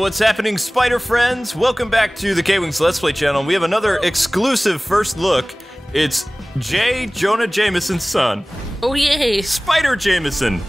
what's happening, Spider friends? Welcome back to the Kwings Let's Play channel. We have another exclusive first look. It's J. Jonah Jameson's son, Oh yay! Spider Jameson.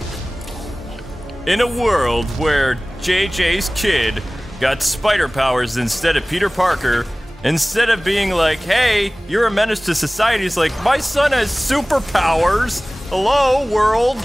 In a world where JJ's kid got spider powers instead of Peter Parker, instead of being like, hey, you're a menace to society, he's like, my son has superpowers. Hello, world.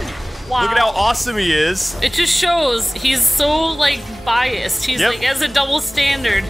Wow. Look at how awesome he is. It just shows he's so like biased. He's Yep. like has a double standard.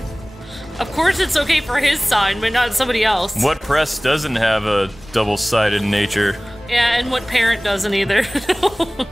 Of course, it's okay for his son, but not somebody else. What press doesn't have a double-sided nature? Yeah, and what parent doesn't either.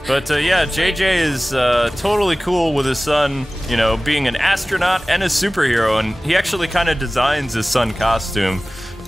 But uh, yeah, JJ is uh, totally cool with his son, you know, being an astronaut and a superhero, and he actually kind of designs his son costume,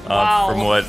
uh, Wow. from what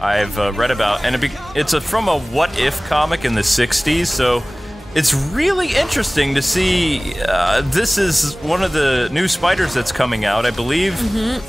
I've uh, read about, and it be- it's a, from a What If comic in the '60s, so it's really interesting to see. Uh, this is one of the new spiders that's coming out, I believe.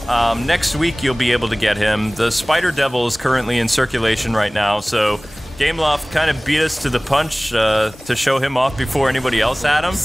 Um, next week you'll be able to get him. The Spider Devil is currently in circulation right now, so Gameloft kind of beat us to the punch uh, to show him off before anybody else had him.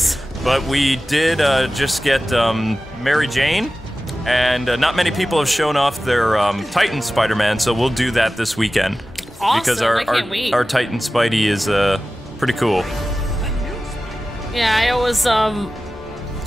But we did uh, just get um, Mary Jane, and uh, not many people have shown off their um, Titan Spider-Man, so we'll do that this weekend. because our our, our Titan Spidey is uh, pretty cool. yeah, I always um,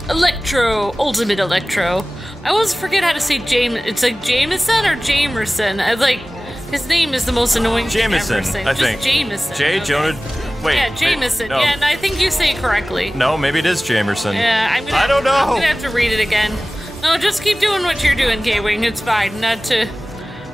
Electro, Ultimate Electro. I always forget how to say James. It's like Jameson or Jamerson. I like his name is the most annoying thing Jameson, say. I Just think. Jameson. J. okay. Jonah. Wait. Yeah, Jameson. no. Yeah, and I think you say it correctly. No, maybe it is Jamerson. Yeah, I'm gonna. I don't know. I'm gonna have to read it again. No, just keep doing what you're doing, Kwing. It's fine. Not to.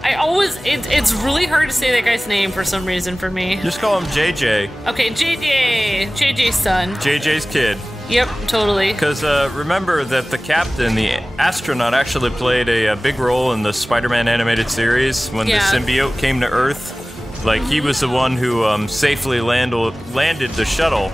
I always. It, it's really hard to say that guy's name for some reason for me. Just call him JJ. Okay, JJ. JJ's son. JJ's kid. Yep, totally. Because uh, remember that the captain, the astronaut, actually played a, a big role in the Spider-Man animated series when Yeah. the symbiote came to Earth. Like he was the one who um, safely landed landed the shuttle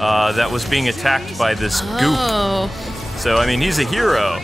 uh, that was being attacked by this goop. Oh, So I mean, he's a hero.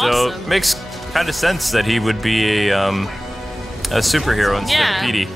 So it makes kind of sense that he would be a um, a superhero instead Yeah. of Petey.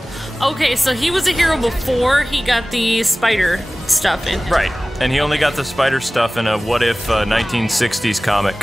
Okay, so he was a hero before he got the spider stuff in. him. Right. And he only got the spider stuff in a What If uh, 1960s comic.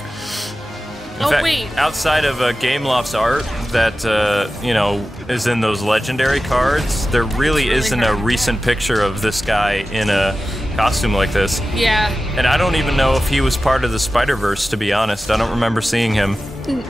In Oh, fact, wait. outside of uh, Gameloft's art that uh, you know is in those legendary cards, there really isn't a recent picture of this guy in a costume like this. Yeah. And I don't even know if he was part of the Spider Verse. To be honest, I don't remember seeing him.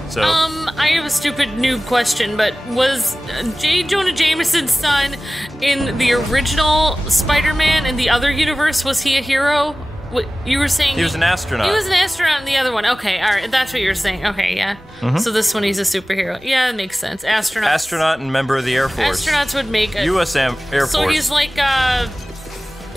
So Um, I have a stupid noob question, but was uh, J. Jonah Jameson's son in the original Spider-Man in the other universe? Was he a hero? What you were saying? he was an astronaut. He was an astronaut in the other one. Okay, all right, that's what you were saying. Okay, yeah. So this one he's a superhero. Yeah, that makes sense. Astronaut. Mm-hmm. astronaut and member of the Air Force. Astronauts would make a. U.S. Air so Force. he's like uh,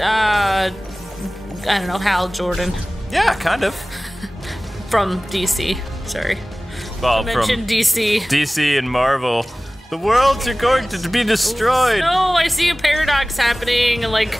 uh, I don't know, Hal Jordan yeah, kind of. from DC. Sorry, Well, mentioned from DC. DC and Marvel. The worlds are going to be destroyed. No, I see a paradox happening, like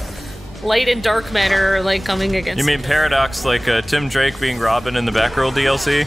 light and dark matter are like coming against. You mean Paradox, like uh, Tim Drake being Robin in the Batgirl DLC?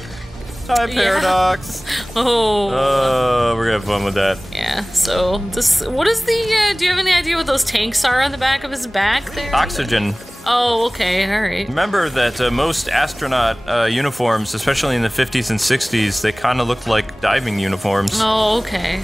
Hi, Paradox. Oh, Oh, we're gonna have fun with that. yeah. So this, what is the? Uh, do you have any idea what those tanks are on the back of his back there? Oxygen. Oh, okay, all right. Remember that uh, most astronaut uh, uniforms, especially in the 50s and 60s, they kind of looked like diving uniforms. Oh, okay.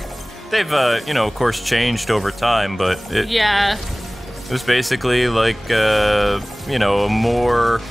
They've, uh, you know, of course, changed over time, but it, Yeah. It was basically like, uh, you know, a more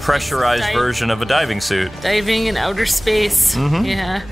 pressurized Dive- version of a diving suit. diving in outer space. Mm-hmm. Yeah.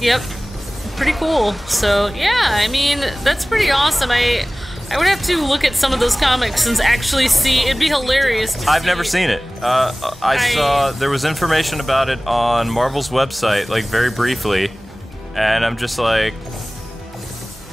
Yep. Pretty cool. So yeah, I mean that's pretty awesome. I I would have to look at some of those comics and actually see. It'd be hilarious. To I've see- never seen it. Uh, I, I- saw there was information about it on Marvel's website, like very briefly, and I'm just like,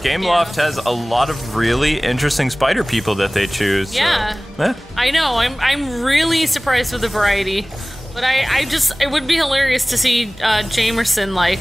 Gameloft Yeah. has a lot of really interesting spider people that they choose. so- Yeah. Eh, I know. I'm I'm really surprised with the variety, but I I just it would be hilarious to see uh, Jamerson like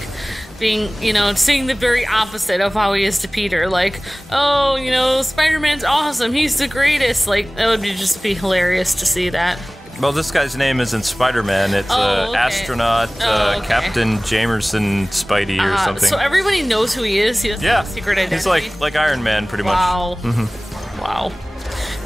being you know seeing the very opposite of how he is to Peter. Like oh you know Spider Man's awesome. He's the greatest. Like that would be just be hilarious to see that. Well, this guy's name isn't Spider-Man. It's Oh, uh, okay. astronaut Oh, uh, okay. Captain Jamerson Spidey or Uh, something. so everybody knows who he is. He has yeah, a secret identity. he's like like Iron Man, pretty much. wow, Mm-hmm. wow.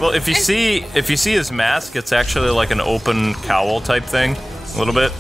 Well, if you And- see if you see his mask, it's actually like an open cowl type thing, a little bit.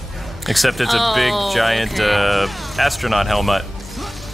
Except it's a Oh, big giant okay. uh, astronaut helmet.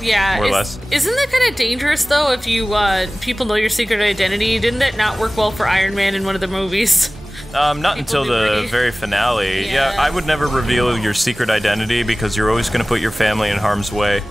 Yeah, More or is- less. Isn't that kind of dangerous though? If you uh, people know your secret identity, didn't that not work well for Iron Man in one of the movies? Um, not People until the very finale. Yeah. Yeah. I would never reveal your secret identity because you're always going to put your family in harm's way.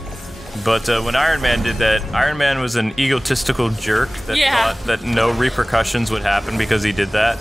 But uh, when Iron Man did that, Iron Man was an egotistical jerk that Yeah. thought that no repercussions would happen because he did that.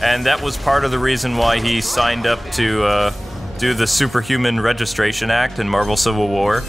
And that was part of the reason why he signed up to uh, do the Superhuman Registration Act in Marvel Civil War.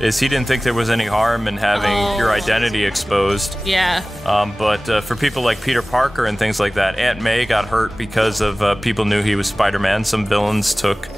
Is he didn't think there was any harm in having Oh. your identity exposed. Yeah. Um, but uh, for people like Peter Parker and things like that, Aunt May got hurt because of uh, people knew he was Spider-Man. Some villains took,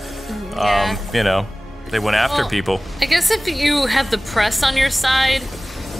Yeah. um, you know, they went after Well, people. I guess if you have the press on your side,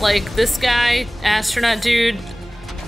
like this guy, astronaut dude,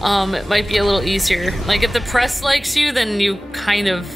um, it might be a little easier. Like if the press likes you, then you kind of,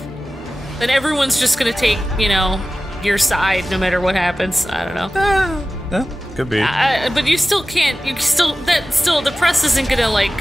then everyone's just gonna take, you know, your side no matter what happens. I don't know. Yeah, could be. I, but you still can't. You still that still the press isn't gonna like.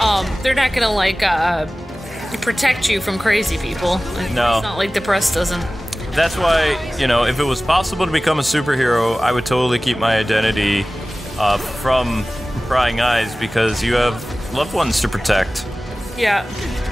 Um, they're not gonna like uh, protect you from crazy people. Like, No. it's not like the press doesn't. That's why, you know, if it was possible to become a superhero, I would totally keep my identity uh, from prying eyes because you have loved ones to protect. Yeah.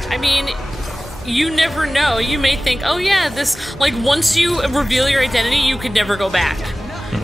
I mean, you never know. You may think, oh yeah, this like once you reveal your identity, you could never go back.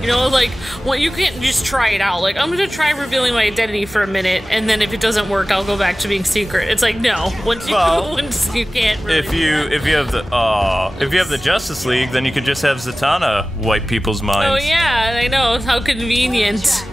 You know, like well, you can't just try it out. Like I'm gonna try revealing my identity for a minute, and then if it doesn't work, I'll go back to being secret. It's like no, once you Well, once you can't. Really If you if you have the uh, if you have the Justice League, then you could just have Zatanna wipe people's minds. Oh yeah, I know how convenient.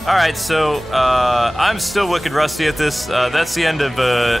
All right, so uh, I'm still wicked rusty at this. Uh, that's the end of uh,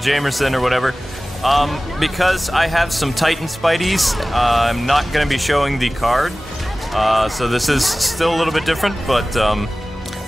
Jamerson or whatever. Um, because I have some Titan Spideys, uh, I'm not going to be showing the card. Uh, so this is still a little bit different, but um,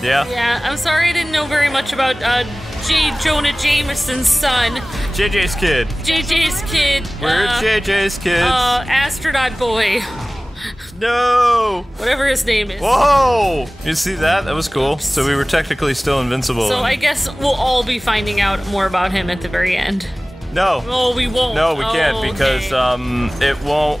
yeah. Yeah, I'm sorry I didn't know very much about uh, J. Jonah Jameson's son, JJ's kid. JJ's kid. We're uh, JJ's kids. uh, astronaut boy, no! whatever his name is. Whoa! You see that? That was cool. So we were technically still invincible. So I guess we'll all be finding out more about him at the very end. No. Oh, we won't. No, we Oh, can't because okay. um, it won't.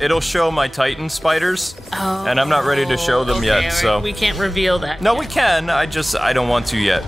It'll show my Titan spiders, and I'm not ready to show them Oh, Okay, yet. alright, So we can't reveal that. no, we can. I just I don't want to yet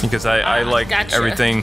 because I, I Ah, like gotcha. everything.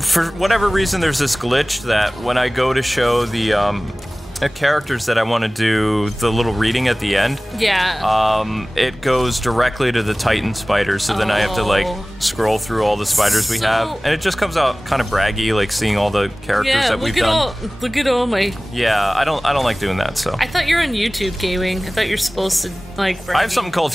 For whatever reason, there's this glitch that when I go to show the um, uh, characters that I want to do the little reading at the end, Yeah. um, it goes directly to the Titan spiders. So then I have to like Oh. scroll through all the spiders we So- have, and it just comes out kind of braggy, like seeing all the characters yeah. that we've at done. all. Look at all my. Yeah, I don't I don't like doing that. So I thought you were on YouTube gaming. I thought you're supposed to like. I have something called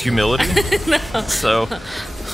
humility. So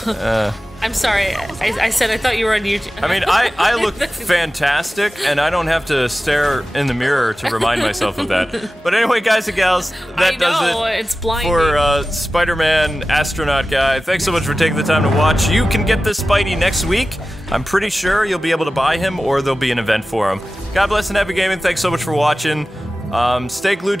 I'm sorry. I, I said I thought you were on YouTube. I mean, I I look fantastic, and I don't have to stare in the mirror to remind myself of that. But anyway, guys and gals, that I does it. it's. For uh, Spider-Man astronaut guy, thanks so much for taking the time to watch. You can get this Spidey next week. I'm pretty sure you'll be able to buy him, or there'll be an event for him. God bless and happy gaming. Thanks so much for watching. Um, stay glued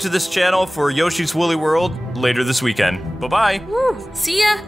to this channel for Yoshi's Woolly World later this weekend. Bye bye. Woo, see ya.